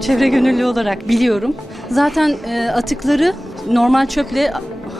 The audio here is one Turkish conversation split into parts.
çevre gönüllü olarak biliyorum. Zaten e, atıkları normal çöple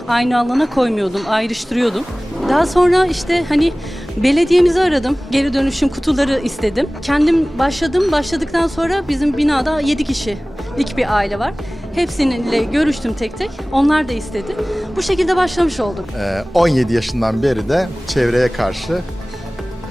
aynı alana koymuyordum, ayrıştırıyordum. Daha sonra işte hani belediyemizi aradım. Geri dönüşüm kutuları istedim. Kendim başladım. Başladıktan sonra bizim binada 7 kişilik bir aile var. Hepsininle görüştüm tek tek. Onlar da istedi. Bu şekilde başlamış olduk. Ee, 17 yaşından beri de çevreye karşı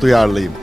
duyarlıyım.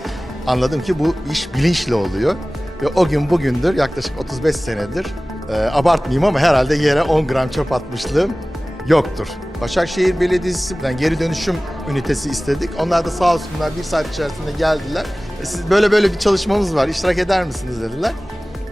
Anladım ki bu iş bilinçli oluyor. Ve o gün bugündür yaklaşık 35 senedir e, abartmayayım ama herhalde yere 10 gram çöp atmışlığım yoktur. Başakşehir Belediyesi'nden geri dönüşüm ünitesi istedik. Onlar da sağ olsunlar bir saat içerisinde geldiler. E, siz böyle böyle bir çalışmamız var iştirak eder misiniz dediler.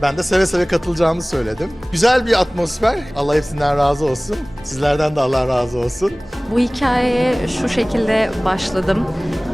Ben de seve seve katılacağımı söyledim. Güzel bir atmosfer. Allah hepsinden razı olsun. Sizlerden de Allah razı olsun. Bu hikayeye şu şekilde başladım.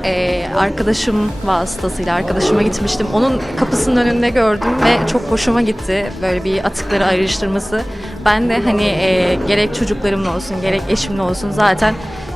Ee, arkadaşım vasıtasıyla arkadaşıma gitmiştim. Onun kapısının önünde gördüm ve çok hoşuma gitti böyle bir atıkları ayrıştırması. Ben de hani e, gerek çocuklarımla olsun gerek eşimle olsun zaten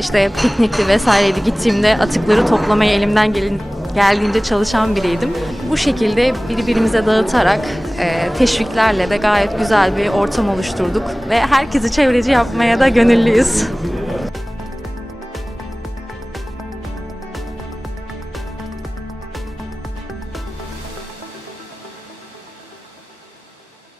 işte piknikli vesaireydi gittiğimde atıkları toplamaya elimden gelin, geldiğince çalışan biriydim. Bu şekilde birbirimize dağıtarak e, teşviklerle de gayet güzel bir ortam oluşturduk ve herkesi çevreci yapmaya da gönüllüyüz.